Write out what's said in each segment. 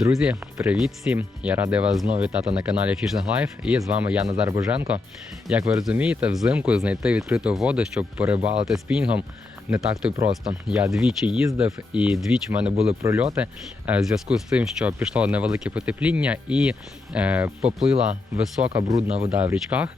Друзі, привіт всім! Я радий вас знову вітати на каналі Fishing Life і з вами я Назар Боженко. Як ви розумієте, взимку знайти відкриту воду, щоб порибалити спінгом, не так то й просто. Я двічі їздив і двічі в мене були прольоти е, в зв'язку з тим, що пішло невелике потепління і е, поплила висока брудна вода в річках.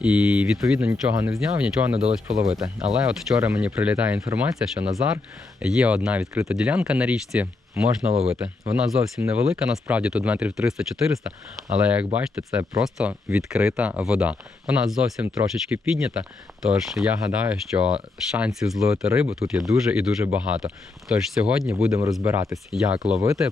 І відповідно нічого не взняв, нічого не вдалося половити. Але от вчора мені прилітає інформація, що Назар є одна відкрита ділянка на річці, можна ловити. Вона зовсім невелика, насправді тут метрів 300-400, але як бачите, це просто відкрита вода. Вона зовсім трошечки піднята. Тож я гадаю, що шансів зловити рибу тут є дуже і дуже багато. Тож сьогодні будемо розбиратись, як ловити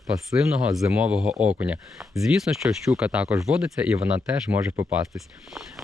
пасивного зимового окуня. Звісно, що щука також водиться і вона теж може попастись.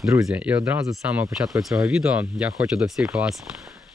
Друзі, і одразу з самого початку цього відео я хочу до всіх вас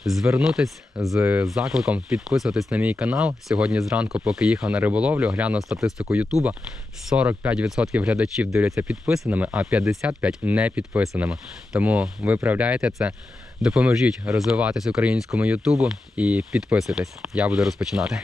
звернутись з закликом підписуватись на мій канал. Сьогодні зранку, поки їхав на риболовлю, глянув статистику Ютуба. 45% глядачів дивляться підписаними, а 55% не підписаними. Тому виправляйте це. Допоможіть розвиватись українському Ютубу і підписуйтесь. Я буду розпочинати.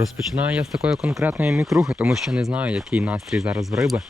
Розпочинаю я з такої конкретної мікрухи, тому що не знаю, який настрій зараз в риби.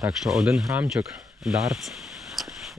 Так що один грамчик, дартс.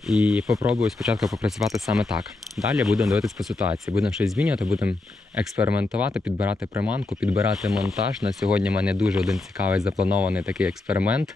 І попробую спочатку попрацювати саме так. Далі будемо дивитися по ситуації. Будемо щось змінювати, будемо експериментувати, підбирати приманку, підбирати монтаж. На сьогодні в мене дуже один цікавий запланований такий експеримент.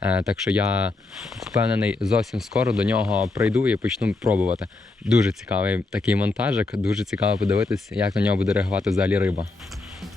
Е, Так що я впевнений, зовсім скоро до нього прийду і почну пробувати. Дуже цікавий такий монтажик, дуже цікаво подивитись, як на нього буде реагувати взагалі риба.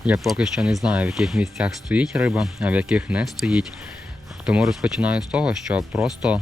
Я поки що не знаю, в яких місцях стоїть риба, а в яких не стоїть. Тому розпочинаю з того, що просто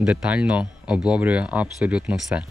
детально обловлюю абсолютно все.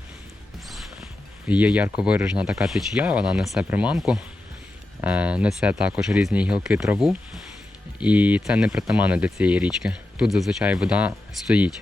Є ярко виражена така течія, вона несе приманку, е, несе також різні гілки траву. І це не притаманно для цієї річки. Тут зазвичай вода стоїть.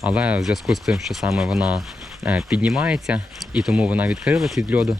Але в зв'язку з тим, що саме вона е, піднімається і тому вона відкрилась від льоду.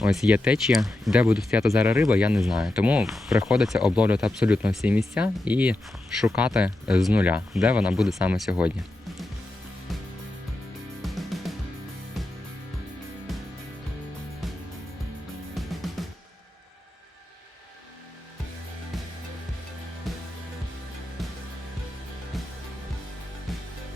Ось є течія, де буде стояти зараз риба, я не знаю. Тому приходиться обловлювати абсолютно всі місця і шукати з нуля, де вона буде саме сьогодні.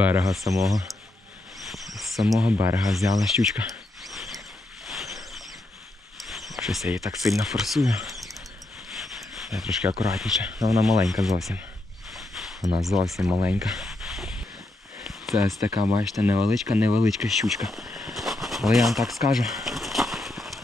Берега самого. З самого берега взяла щучка. Щось я її так сильно форсую. Я трошки акуратніше. Але вона маленька зовсім. Вона зовсім маленька. Це ось така, бачите, невеличка, невеличка щучка. Але я вам так скажу.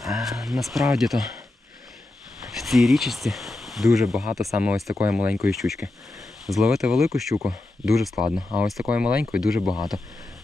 е, Насправді то в цій річці дуже багато саме ось такої маленької щучки. Зловити велику щуку дуже складно, а ось такої маленької дуже багато.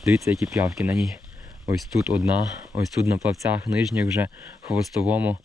Дивіться, які п'явки на ній. Ось тут одна, ось тут на плавцях нижніх вже хвостовому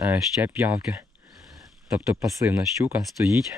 е, ще п'явки. Тобто пасивна щука стоїть.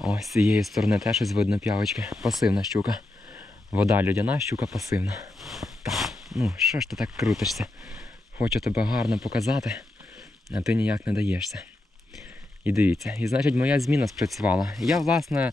Ось з цієї сторони теж ось видно п'явочки. Пасивна щука. Вода людяна, щука пасивна. Так, ну що ж ти так крутишся? Хочу тебе гарно показати, а ти ніяк не даєшся. І дивіться, і значить моя зміна спрацювала. Я, власне,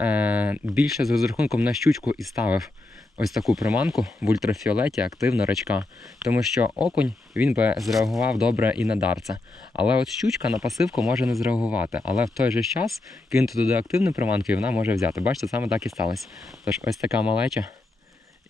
е, більше з розрахунком на щучку і ставив ось таку приманку в ультрафіолеті активно рачка. Тому що окунь він би зреагував добре і на дарца. Але от щучка на пасивку може не зреагувати. Але в той же час кинути туди активну приманку і вона може взяти. Бачите, саме так і сталося. Тож ось така малеча,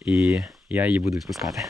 і я її буду відпускати.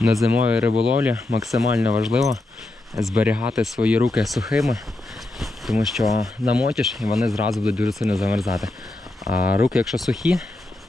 На зимовій риболовлі максимально важливо зберігати свої руки сухими, тому що намочиш і вони зразу будуть дуже сильно замерзати. А руки, якщо сухі,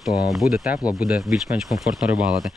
то буде тепло, буде більш-менш комфортно рибалити.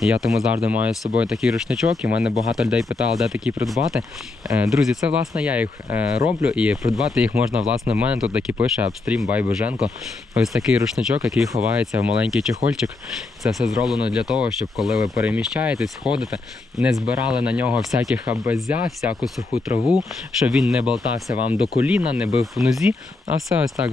Я тому завжди маю з собою такий рушничок, і в мене багато людей питало, де такі придбати. Е, Друзі, це власне я їх е, роблю, і придбати їх можна власне в мене тут такі пише Апстрім Бай Боженко. Ось такий рушничок, який ховається в маленький чехольчик. Це все зроблено для того, щоб коли ви переміщаєтесь, ходите, не збирали на нього всяких абазя, всяку суху траву, щоб він не болтався вам до коліна, не бив в нозі. А все ось так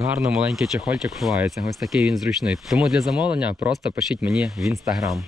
гарно маленький чехольчик ховається. Ось такий він зручний. Тому для замовлення просто пишіть мені в інстаграм.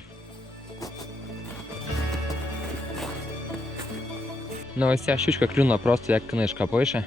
Ну ось ця щучка клюнула просто як книжка пише.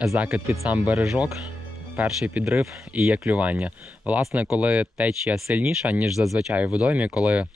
Закид під сам бережок, перший підрив і є клювання. Власне, коли течія сильніша, ніж зазвичай в водоймі, коли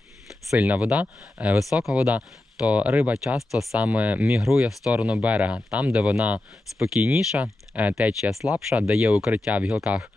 сильна вода, е, висока вода, то риба часто саме мігрує в сторону берега, там, де вона спокійніша, е, течія слабша, дає укриття в гілках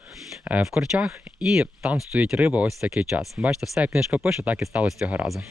е, в корчах, і там стоїть риба ось такий час. Бачите, все як книжка пише, так і сталося цього разу.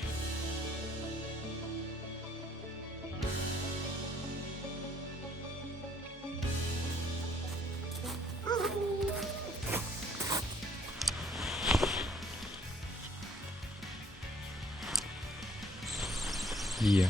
Є.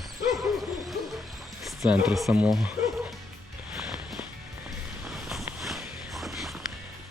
З центру самого.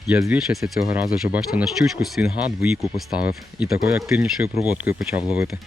Я збільшився цього разу, вже бачите, на щучку свінга двійку поставив і такою активнішою проводкою почав ловити.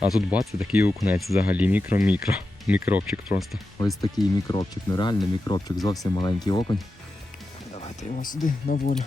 А тут бац, такий окунець взагалі мікро-мікро. Мікробчик просто. Ось такий мікробчик, ну реально мікробчик, зовсім маленький окунь. Давайте його сюди на волю.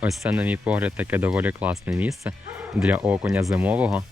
Ось це, на мій погляд, таке доволі класне місце для окуня зимового,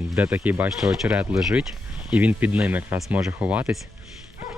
де такий, бачите, очерет лежить, і він під ним якраз може ховатись.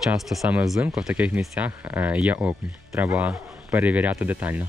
Часто саме взимку в таких місцях е, є окунь. Треба перевіряти детально.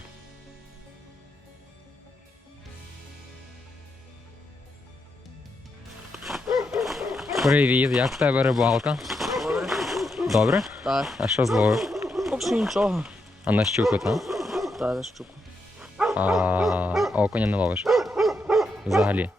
Привіт, як в тебе рибалка? Добре. Добре? Так. А що зловив? Поки що нічого. А на щуку, так? Та за щуку. А окуня не ловиш. Взагалі.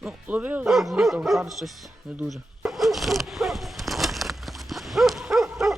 Ну, ловив літом, зараз щось не дуже.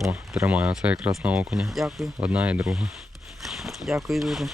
О, тримаю, це якраз на окуня. Дякую. Одна і друга. Дякую дуже.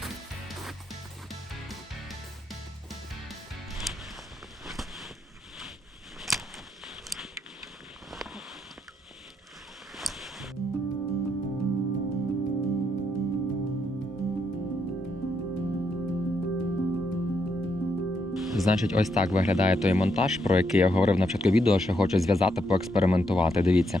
Значить, ось так виглядає той монтаж, про який я говорив на початку відео, що хочу зв'язати, поекспериментувати. Дивіться,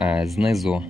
Е, знизу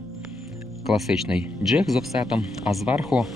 класичний джиг з офсетом, а зверху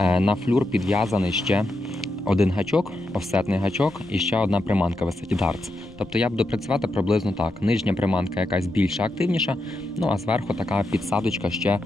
е, на флюр підв'язаний ще один гачок, офсетний гачок і ще одна приманка висить дартс. Тобто я буду працювати приблизно так. Нижня приманка якась більша активніша, ну а зверху така підсадочка ще.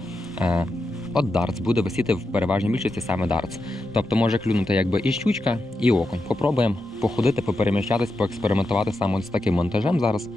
От дартс буде висіти в переважній більшості саме дартс. Тобто може клюнути якби і щучка, і окунь. Попробуємо походити, попереміщатись, поекспериментувати саме з таким монтажем зараз.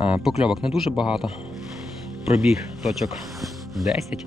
Е, Покльовок не дуже багато. Пробіг точок 10.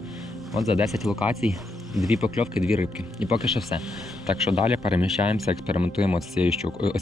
От за 10 локацій, дві покльовки, дві рибки. І поки що все. Так що далі переміщаємося, експериментуємо з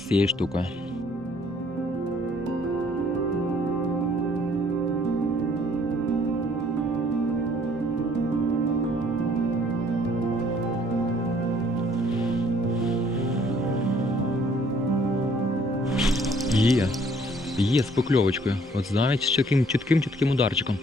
цією штукою. Є з покльовочкою. От навіть з таким чітким чітким ударчиком.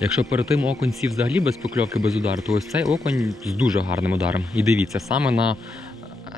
Якщо перед тим окунь сів взагалі без покльовки, без удару, то ось цей окунь з дуже гарним ударом. І дивіться, саме на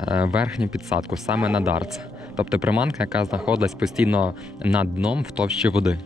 е, верхню підсадку, саме на дартс. Тобто приманка, яка знаходилась постійно над дном в товщі води.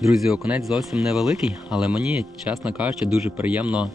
Друзі, окунець зовсім невеликий, але мені, чесно кажучи, дуже приємно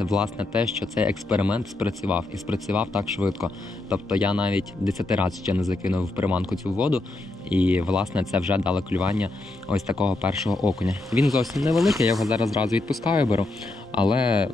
власне те, що цей експеримент спрацював і спрацював так швидко. Тобто я навіть 10 разів ще не закинув в приманку цю воду, і власне це вже дало клювання ось такого першого окуня. Він зовсім невеликий, я його зараз зразу відпускаю, беру. Але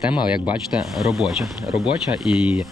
тема, як бачите, робоча. Робоча і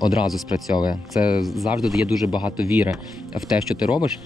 одразу спрацьовує. Це завжди дає дуже багато віри в те, що ти робиш.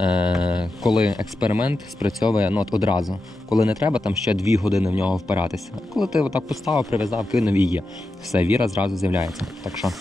Е, Коли експеримент спрацьовує ну, от одразу, коли не треба там ще дві години в нього впиратися. Коли ти отак поставив, прив'язав, кинув і є. Все, віра зразу з'являється. Так що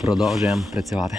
продовжуємо працювати.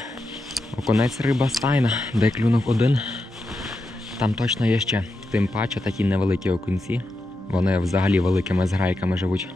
Оконець риба стайна, де клюнув один, Там точно є ще. Тим паче такі невеликі окунці. Вони взагалі великими зграйками живуть.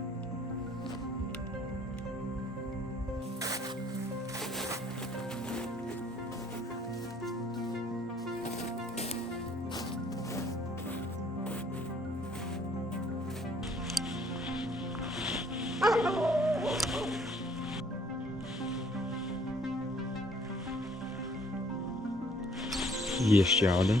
Є ще один.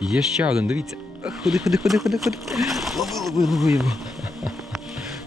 Є ще один, дивіться. Ходи, ходи, ходи, ходи, ходи. Лови, лови, лови його.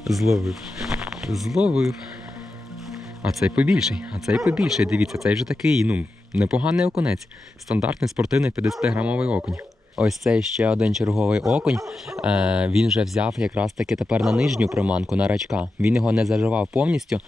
Зловив. Зловив. А цей побільший, а цей побільший. Дивіться, цей вже такий, ну, непоганий окунець. Стандартний спортивний 50-грамовий окунь. Ось цей ще один черговий окунь. Е, він вже взяв якраз таки тепер на нижню приманку, на рачка. Він його не заживав повністю.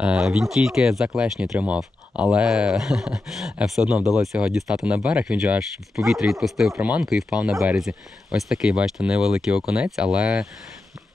Е, він тільки за клешні тримав. Але все одно вдалося його дістати на берег. Він же аж в повітрі відпустив приманку і впав на березі. Ось такий, бачите, невеликий оконець, але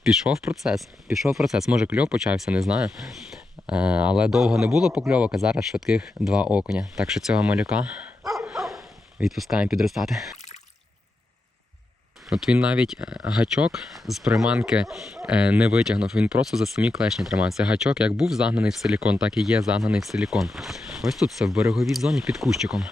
пішов процес. Пішов процес. Може, кльов почався, не знаю. Е, Але довго не було покльовок, а зараз швидких два окуня. Так що цього малюка відпускаємо підростати. От він навіть е, гачок з приманки е, не витягнув, він просто за самі клешні тримався. Гачок як був загнаний в силікон, так і є загнаний в силікон. Ось тут все в береговій зоні під кущиком.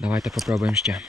Давайте попробуємо ще.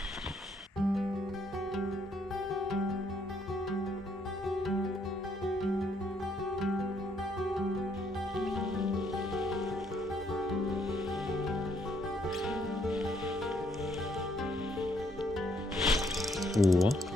О,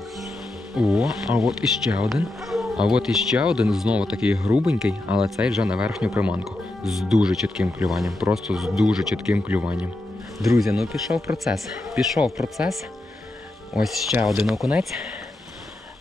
о, а от іще один. А от іще один, знову такий грубенький, але цей вже на верхню приманку. З дуже чітким клюванням. Просто з дуже чітким клюванням. Друзі, ну пішов процес. Пішов процес. Ось ще один окунець.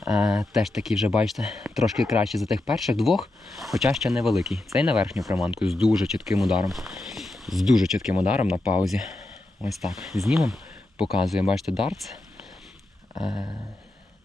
Е, теж такий вже, бачите, трошки краще за тих перших двох, хоча ще невеликий. Цей на верхню приманку з дуже чітким ударом. З дуже чітким ударом на паузі. Ось так. Знімемо, показуємо, бачите, дартс. Е,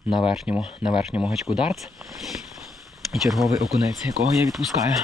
на верхньому, на верхньому гачку дартс. І черговий окунець, якого я відпускаю.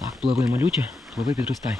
Так, пливи малюті, пливи підростай.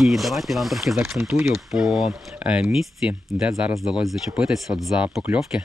І давайте вам трохи заакцентую по е, місці, де зараз вдалося зачепитись от за покльовки.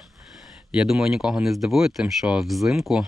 Я думаю, нікого не здивую, тим, що взимку,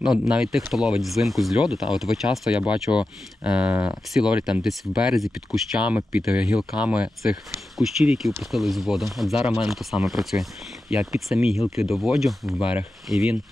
ну навіть тих, хто ловить взимку з льоду, та от ви часто я бачу, е, всі ловлять там десь в березі, під кущами, під е, гілками цих кущів, які опустились в воду. От зараз в мене то саме працює. Я під самі гілки доводжу в берег, і він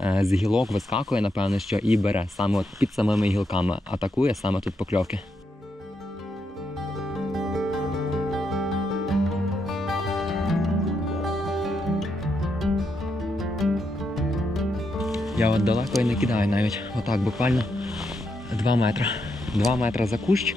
е, з гілок вискакує, напевно, що і бере саме от під самими гілками, атакує саме тут покльовки. Я от далеко і не кидаю навіть. Отак буквально 2 метри. 2 метри за кущ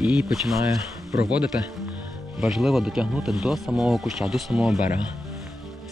і починаю проводити. Важливо дотягнути до самого куща, до самого берега.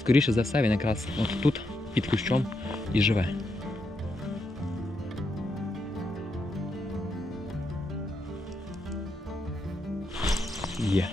Скоріше за все, він якраз от тут, під кущом, і живе. Є.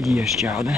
Є ще один.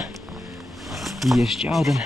Є ще один.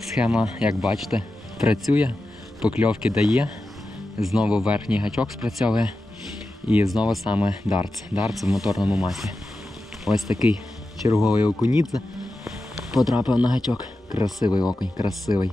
Схема, як бачите, працює, покльовки дає. Знову верхній гачок спрацьовує. І знову саме дартс. Дартс в моторному масі. Ось такий черговий окунідзе. Потрапив на гачок. Красивий окунь, красивий.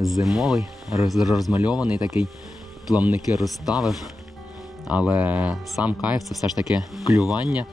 Зимовий, роз- розмальований такий. Плавники розставив. Але сам кайф це все ж таки клювання.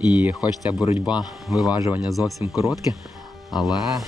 І хоч ця боротьба, виважування зовсім коротке, але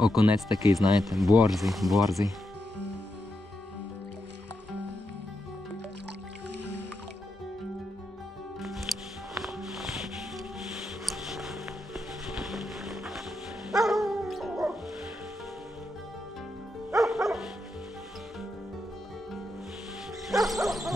окунець такий, знаєте, борзий, борзий.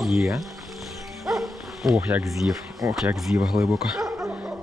Є. Ох, як з'їв, ох, як з'їв глибоко.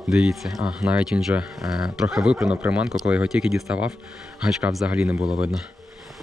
Дивіться, а, навіть він вже е, трохи виплюнув приманку, коли його тільки діставав, гачка взагалі не було видно.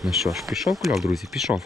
Ну що ж, пішов кльов, друзі, пішов.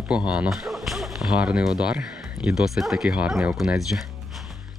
Непогано. Гарний удар і досить таки гарний окунець вже.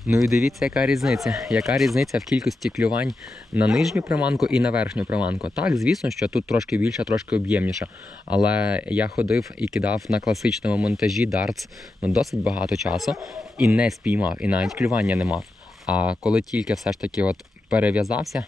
Ну і дивіться, яка різниця. Яка різниця в кількості клювань на нижню приманку і на верхню приманку. Так, звісно, що тут трошки більше, трошки об'ємніше. Але я ходив і кидав на класичному монтажі дартс ну, досить багато часу і не спіймав, і навіть клювання не мав. А коли тільки все ж таки от перев'язався,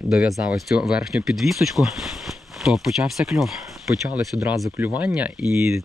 дов'язав ось цю верхню підвісочку, то почався кльов. Почалось одразу клювання, і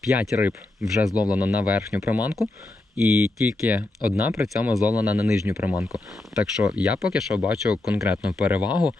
5 риб вже зловлено на верхню приманку, і тільки одна при цьому зловлена на нижню приманку. Так що я поки що бачу конкретну перевагу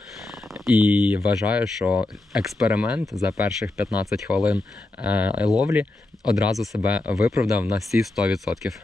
і вважаю, що експеримент за перших 15 хвилин е, ловлі одразу себе виправдав на всі 100%.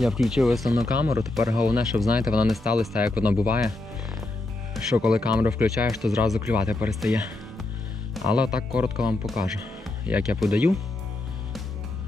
Я включив основну камеру, тепер головне, щоб знаєте, вона не сталася так, як воно буває. Що коли камеру включаєш, то зразу клювати перестає. Але так коротко вам покажу, як я подаю,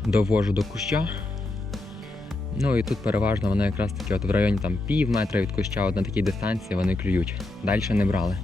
довожу до куща. Ну і тут переважно вони якраз таки от в районі там пів метра від куща, от на такій дистанції вони клюють. Далі не брали.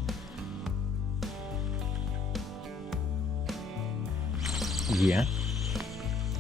Є.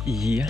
Є.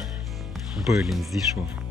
Блін, зійшов.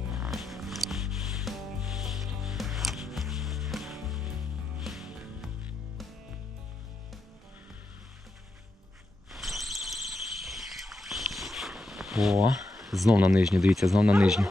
О, знов на нижню, дивіться, знов на нижню.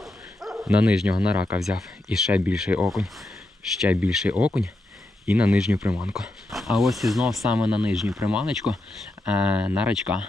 На нижнього на рака взяв. І ще більший окунь. Ще більший окунь. І на нижню приманку. А ось і знов саме на нижню приманочку е, на рачка.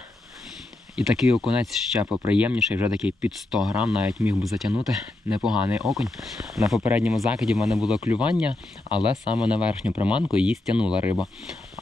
І такий окунець ще поприємніший, вже такий під 100 грам, навіть міг би затягнути. Непоганий окунь. На попередньому закиді в мене було клювання, але саме на верхню приманку її стягнула риба.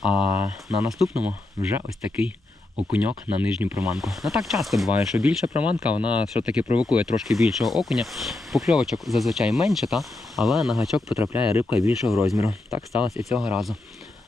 А на наступному вже ось такий окуньок на нижню приманку. Ну так часто буває, що більша приманка, вона все-таки провокує трошки більшого окуня. Покльовочок зазвичай менше, та? але на гачок потрапляє рибка більшого розміру. Так сталося і цього разу.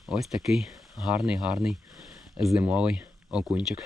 Ось такий гарний, гарний зимовий окунчик.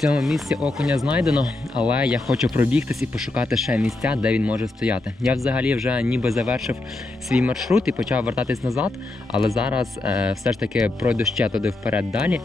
Цьому місці окуня знайдено, але я хочу пробігтись і пошукати ще місця, де він може стояти. Я взагалі вже ніби завершив свій маршрут і почав вертатись назад, але зараз е, все ж таки пройду ще туди вперед далі,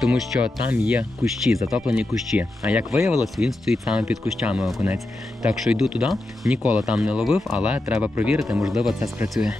тому що там є кущі, затоплені кущі. А як виявилось, він стоїть саме під кущами окунець. Так що йду туди, ніколи там не ловив, але треба провірити, можливо, це спрацює.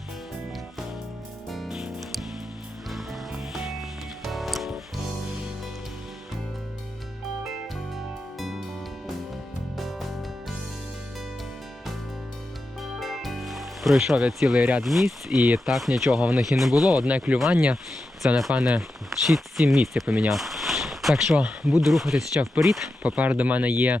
Пройшов я цілий ряд місць і так нічого в них і не було. Одне клювання. Це, напевне, 6-7 місць я поміняв. Так що буду рухатись ще вперед. Попереду мене є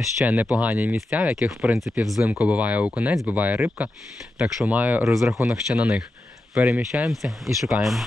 ще непогані місця, в яких, в принципі, взимку буває окунець, буває рибка. Так що маю розрахунок ще на них. Переміщаємося і шукаємо.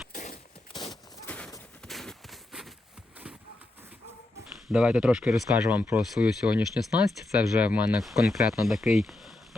Давайте трошки розкажу вам про свою сьогоднішню снасть. Це вже в мене конкретно такий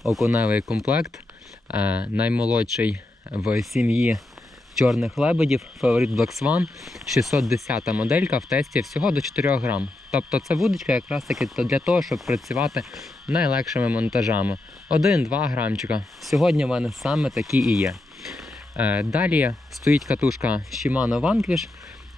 окуневий комплект. Е, наймолодший в сім'ї чорних лебедів, фаворит Black Swan, 610 моделька в тесті всього до 4 грам. Тобто це вудочка якраз таки для того, щоб працювати найлегшими монтажами. 1-2 грамчика. Сьогодні в мене саме такі і є. Е, Далі стоїть катушка Shimano Vanquish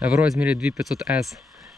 в розмірі 2500S.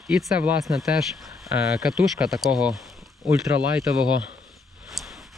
І це, власне, теж е, катушка такого ультралайтового.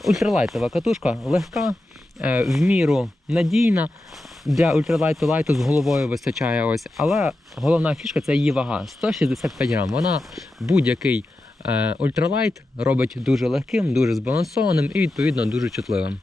Ультралайтова катушка легка, в міру надійна. Для ультралайту лайту з головою вистачає ось. Але головна фішка це її вага 165 грам. Вона будь-який е, ультралайт робить дуже легким, дуже збалансованим і відповідно дуже чутливим.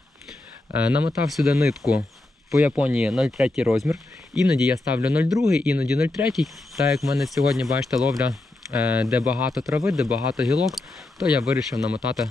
Е, намотав сюди нитку по Японії 0,3 розмір. Іноді я ставлю 0,2, іноді 0,3. Так як в мене сьогодні, бачите, ловля, е, де багато трави, де багато гілок, то я вирішив намотати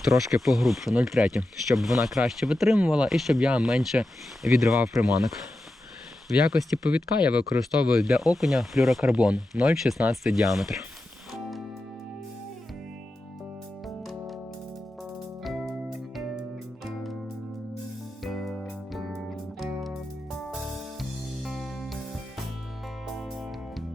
трошки погрубше 0,3, щоб вона краще витримувала і щоб я менше відривав приманок. В якості повідка я використовую для окуня флюрокарбон 0,16 діаметр.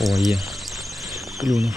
О, є. Клюнув.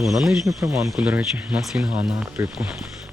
О, на нижню приманку, до речі, на свінга, на активку.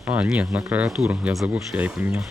А, ні, на креатуру. Я забув, що я її поміняв.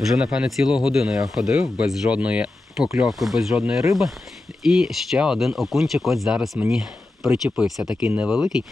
Вже, напевне, цілу годину я ходив без жодної покльовки, без жодної риби. І ще один окунчик ось зараз мені причепився, такий невеликий.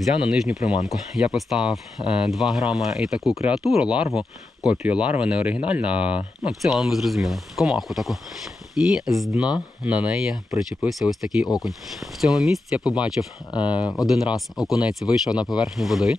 Взяв на нижню приманку. Я поставив е, 2 грама і таку креатуру, ларву, копію ларви, не оригінальна, а ну, в цілому ви зрозуміли, комаху таку. І з дна на неї причепився ось такий окунь. В цьому місці я побачив е, один раз окунець вийшов на поверхню води,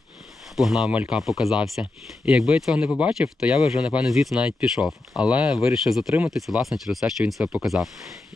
погнав малька, показався. І якби я цього не побачив, то я би вже, напевно, звідси навіть пішов. Але вирішив затриматися, власне, через те, що він себе показав.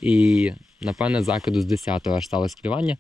І, напевне, закиду з 10-го аж сталося клювання.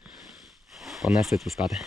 Понесли відпускати.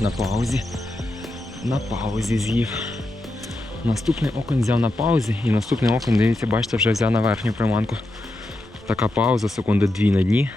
На паузі. На паузі з'їв. Наступний окунь взяв на паузі і наступний окунь, дивіться, бачите, вже взяв на верхню приманку. Така пауза, секунди дві на дні.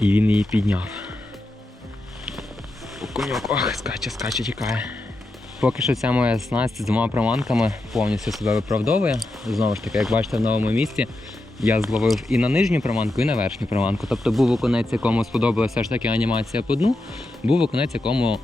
І він її підняв. Окуньок, ох, скаче, скаче, тікає. Поки що ця моя снасть з двома приманками повністю себе виправдовує. Знову ж таки, як бачите, в новому місці я зловив і на нижню приманку, і на верхню приманку. Тобто був окунець, якому сподобалася ж таки анімація по дну, був окунець, якому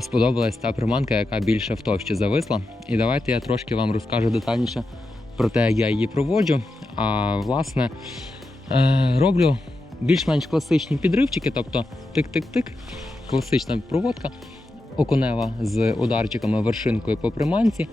сподобалась та приманка, яка більше в товщі зависла. І давайте я трошки вам розкажу детальніше про те, як я її проводжу. А власне е, роблю більш-менш класичні підривчики, тобто тик-тик-тик, класична проводка окунева з ударчиками вершинкою по приманці.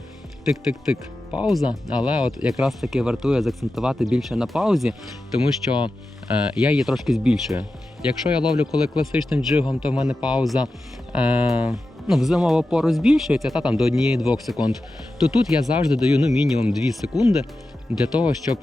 Тик-тик-тик, пауза. Але от якраз таки вартує заакцентувати більше на паузі, тому що е, я її трошки збільшую. Якщо я ловлю коли класичним джигом, то в мене пауза е, ну, в зимову пору збільшується та там до 1-2 секунд. То тут я завжди даю ну, мінімум 2 секунди для того, щоб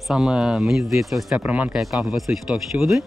саме мені здається, ось ця приманка, яка висить в товщі води,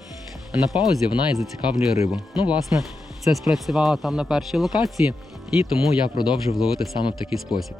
на паузі вона і зацікавлює рибу. Ну, власне, це спрацювало там на першій локації, і тому я продовжив ловити саме в такий спосіб.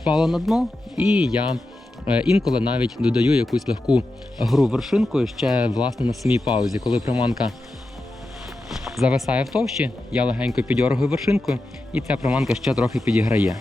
Впало на дно, і я е, інколи навіть додаю якусь легку гру вершинкою ще власне на самій паузі. Коли приманка зависає в товщі, я легенько підіоргую вершинкою, і ця приманка ще трохи підіграє.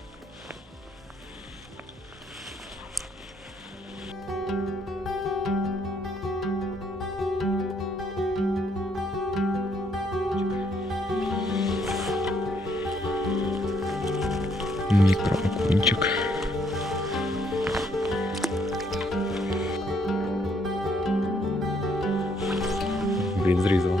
Блін, зрізало.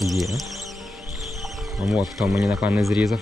Є. От хто мені напевне зрізав.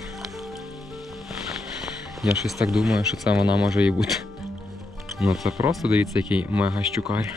Я щось так думаю, що це вона може і бути. Ну це просто дивіться, який мега щукар.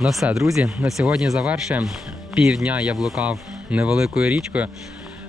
Ну все, друзі, на сьогодні завершуємо. Півдня я блукав невеликою річкою.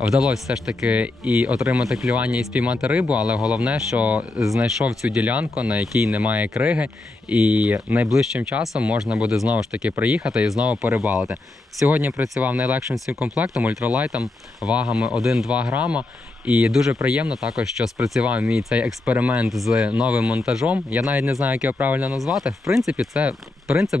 Вдалося все ж таки і отримати клювання і спіймати рибу, але головне, що знайшов цю ділянку, на якій немає криги, і найближчим часом можна буде знову ж таки приїхати і знову перебалити. Сьогодні працював найлегшим цим комплектом ультралайтом вагами 1-2 грама. І дуже приємно також, що спрацював мій цей експеримент з новим монтажом. Я навіть не знаю, як його правильно назвати. В принципі, це принцип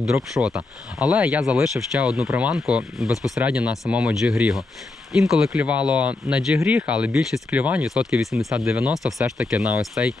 дропшота. Але я залишив ще одну приманку безпосередньо на самому джигрігу. Інколи клювало на джигріг, але більшість клювань, відсотків 80-90, все ж таки на ось цей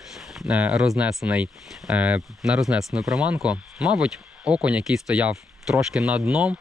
е, рознесений, е, на рознесену приманку. Мабуть, окунь, який стояв трошки над дном,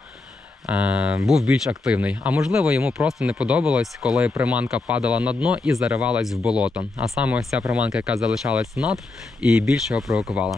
був більш активний. А можливо, йому просто не подобалось, коли приманка падала на дно і заривалась в болото. А саме ось ця приманка, яка залишалась над, і більше його провокувала.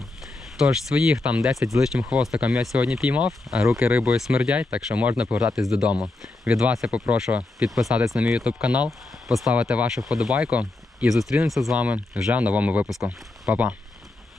Тож своїх там 10 з лишнім хвостиком я сьогодні піймав, руки рибою смердять, так що можна повертатись додому. Від вас я попрошу підписатись на мій YouTube канал, поставити вашу вподобайку і зустрінемося з вами вже в новому випуску. Па-па!